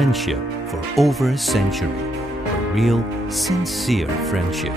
friendship for over a century. A real, sincere friendship.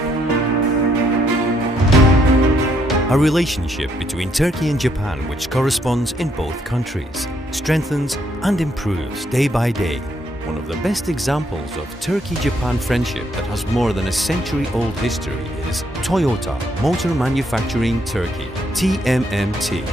A relationship between Turkey and Japan which corresponds in both countries, strengthens and improves day by day. One of the best examples of Turkey-Japan friendship that has more than a century-old history is Toyota Motor Manufacturing Turkey, TMMT.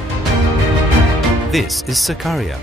This is Sakarya.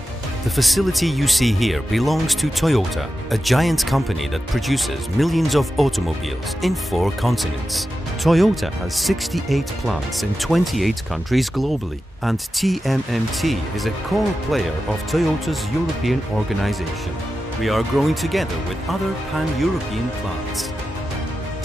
The facility you see here belongs to Toyota, a giant company that produces millions of automobiles in four continents. Toyota has 68 plants in 28 countries globally, and TMMT is a core player of Toyota's European organization. We are growing together with other pan-European plants.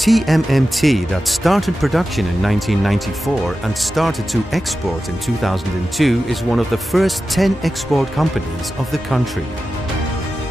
TMMT that started production in 1994 and started to export in 2002 is one of the first 10 export companies of the country.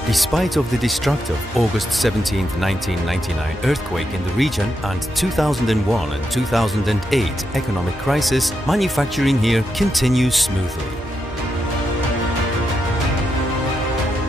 Despite of the destructive August 17, 1999 earthquake in the region and 2001 and 2008 economic crisis, manufacturing here continues smoothly.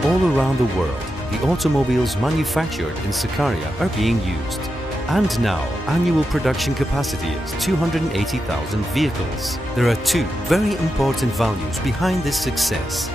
All around the world, the automobiles manufactured in Sakarya are being used. And now, annual production capacity is 280,000 vehicles. There are two very important values behind this success.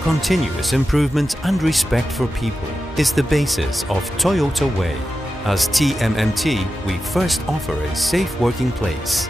Continuous improvement and respect for people is the basis of Toyota Way. As TMMT, we first offer a safe working place.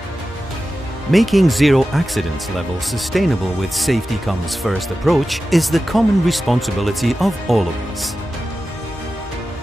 Making zero accidents level sustainable with safety comes first approach is the common responsibility of all of us.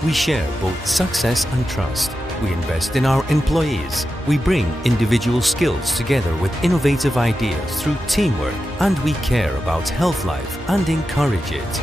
We share both success and trust. We invest in our employees. We bring individual skills together with innovative ideas through teamwork and we care about health life and encourage it.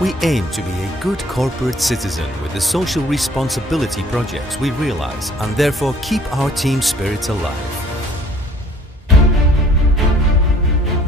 We aim to be a good corporate citizen with the social responsibility projects we realize and therefore keep our team spirit alive.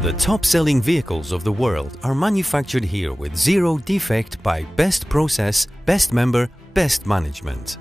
The top-selling vehicles of the world are manufactured here with zero defect by best process, best member, best management.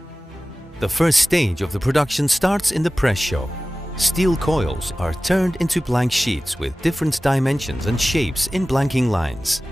The first stage of the production starts in the press shop. Steel coils are turned into blank sheets with different dimensions and shapes in blanking lines.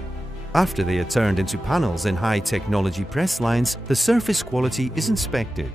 After they are turned into panels in high-technology press lines, the surface quality is inspected.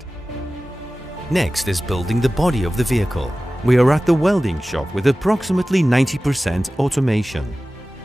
Next is building the body of the vehicle. We are at the welding shop with approximately 90% automation.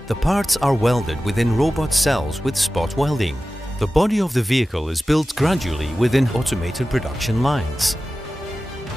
The parts are welded within robot cells with spot welding. The body of the vehicle is built gradually within automated production lines.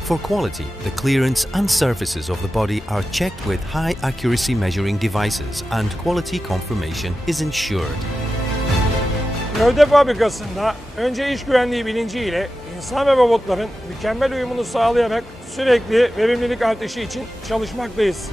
For quality, the clearance and surfaces of the body are checked with high accuracy measuring devices and quality confirmation is ensured. Gövde fabrikasında önce iş güvenliği bilinciyle insan ve robotların mükemmel uyumunu sağlayarak sürekli verimlilik artışı için çalışmaktayız.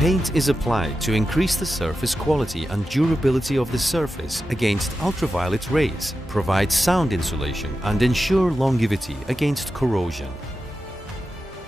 Paint is applied to increase the surface quality and durability of the surface against ultraviolet rays, provide sound insulation and ensure longevity against corrosion.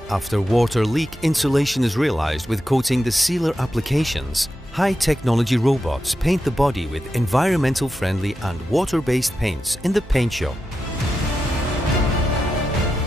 After water leak, insulation is realized with coating the sealer applications. High-technology robots paint the body with environmental friendly and water-based paints in the paint shop.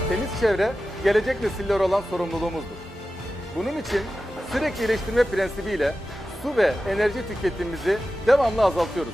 Temiz çevre gelecek nesiller olan sorumluluğumuzdur. Bunun için sürekli iyileştirme prensibiyle su ve enerji tüketimimizi devamlı azaltıyoruz.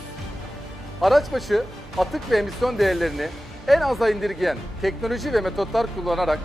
Araç başı atık ve emisyon değerlerini en aza indirgeyen teknoloji ve metotlar kullanarak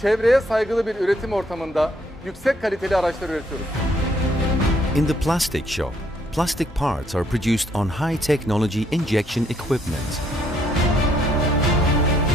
çevreye saygılı bir üretim ortamında yüksek kaliteli araçlar üretiyoruz. In the plastic shop, plastic parts are produced on high-technology injection equipment.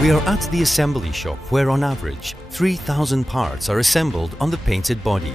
We are at the assembly shop where on average 3,000 parts are assembled on the painted body.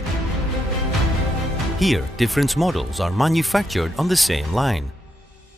Here, different models are manufactured on the same line.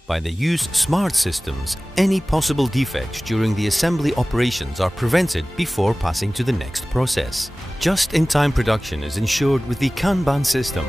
By the use smart systems, any possible defects during the assembly operations are prevented before passing to the next process. Just-in-time production is ensured with the Kanban system.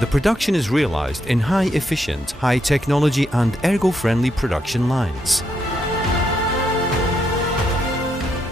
The production is realized in high-efficient, high-technology and ergo-friendly production lines.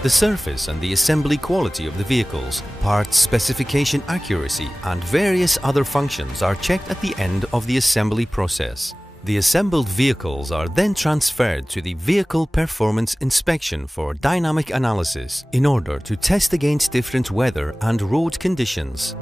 The surface and the assembly quality of the vehicles, parts specification accuracy and various other functions are checked at the end of the assembly process. The assembled vehicles are then transferred to the Vehicle Performance Inspection for dynamic analysis in order to test against different weather and road conditions.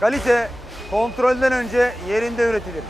Kalite kontrolden önce yerinde üretilir.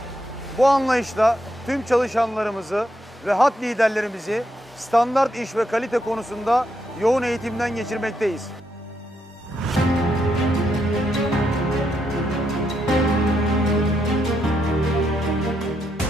Bu anlayışla tüm çalışanlarımızı ve hat liderlerimizi standart iş ve kalite konusunda yoğun eğitimden geçirmekteyiz.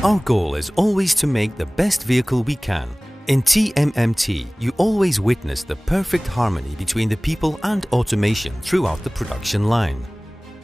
Our goal is always to make the best vehicle we can. In TMMT, you always witness the perfect harmony between the people and automation throughout the production line.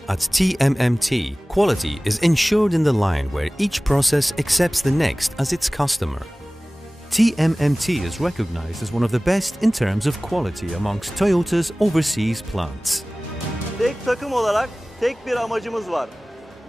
At TMMT, quality is ensured in the line where each process accepts the next as its customer. TMMT is recognized as one of the best in terms of quality amongst Toyota's overseas plants. Tek takım olarak tek bir amacımız var.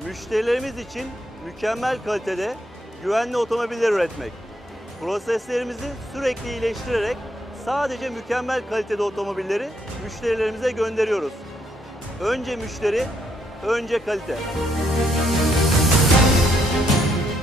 Müşterilerimiz için mükemmel kalitede güvenli otomobiller üretmek. Proseslerimizi sürekli iyileştirerek sadece mükemmel kalitede otomobilleri müşterilerimize gönderiyoruz. Önce müşteri, önce kalite.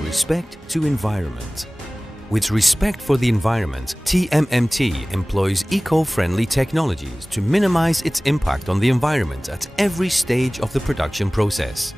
Respect to environment. With respect for the environment, TMMT employs eco-friendly technologies to minimize its impact on the environment at every stage of the production process.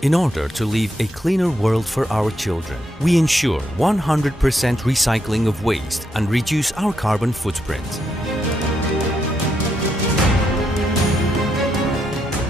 In order to leave a cleaner world for our children, we ensure 100% recycling of waste and reduce our carbon footprint.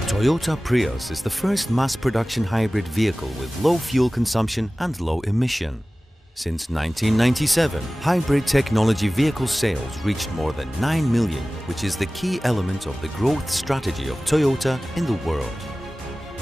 Toyota Prius is the first mass production hybrid vehicle with low fuel consumption and low emission. Since 1997, hybrid technology vehicle sales reached more than 9 million, which is the key element of the growth strategy of Toyota in the world.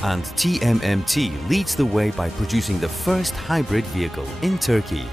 And TMMT leads the way by producing the first hybrid vehicle in Turkey.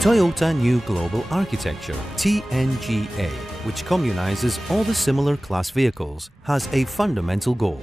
Toyota New Global Architecture TNGA, which communizes all the similar class vehicles, has a fundamental goal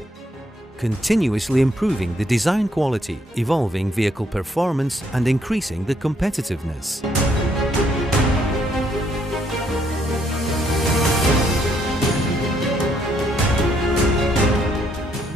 continuously improving the design quality, evolving vehicle performance and increasing the competitiveness.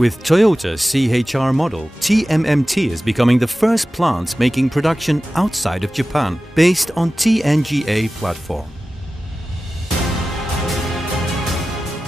With Toyota's CHR model, TMMT is becoming the first plant making production outside of Japan based on TNGA platform.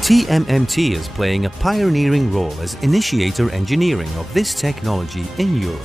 TMMT is playing a pioneering role as initiator engineering of this technology in Europe.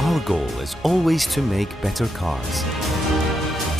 Our goal is always to make better cars.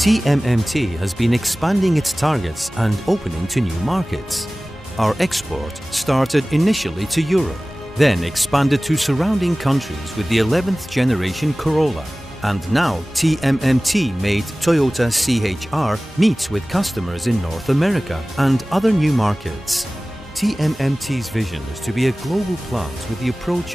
TMMT has been expanding its targets and opening to new markets. Our export started initially to Europe, then expanded to surrounding countries with the 11th generation Corolla and now TMMT made Toyota CHR meets with customers in North America and other new markets. TMMT's vision is to be a global plant with the approach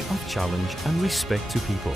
of challenge and respect to people.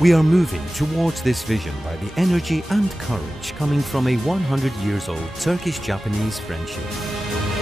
We are moving towards this vision by the energy and courage coming from a 100 years old Turkish-Japanese friendship.